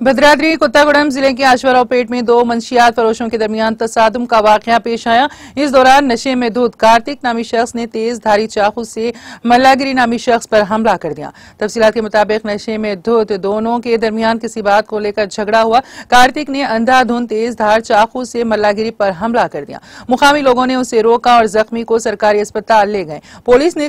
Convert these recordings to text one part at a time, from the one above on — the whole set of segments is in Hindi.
भद्राद्री कुत्तागुड़म ज़िले के आशवराव पेट में दो मंशियात फरोशों के दरमियान तसादम का वाकया पेश आया। इस दौरान नशे में धुत कार्तिक नामी शख्स ने तेज धारी चाकू से मल्लागिरी नामी शख्स पर हमला कर दिया। तफसीत के मुताबिक नशे में धुत दोनों के दरमियान किसी बात को लेकर झगड़ा हुआ। कार्तिक ने अंधाधुन तेज धार चाकू से मल्लागिरी पर हमला कर दिया। मुकामी लोगों ने उसे रोका और जख्मी को सरकारी अस्पताल ले गए। पुलिस ने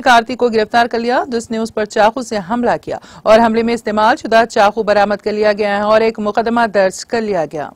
कार्तिक को गिरफ़्तार कर लिया, जिसने उस पर चाकू से हमला किया और हमले में इस्तेमाल शुदा चाकू बरामद कर लिया गया है और एक मुकदमा दर्ज कर लिया गया।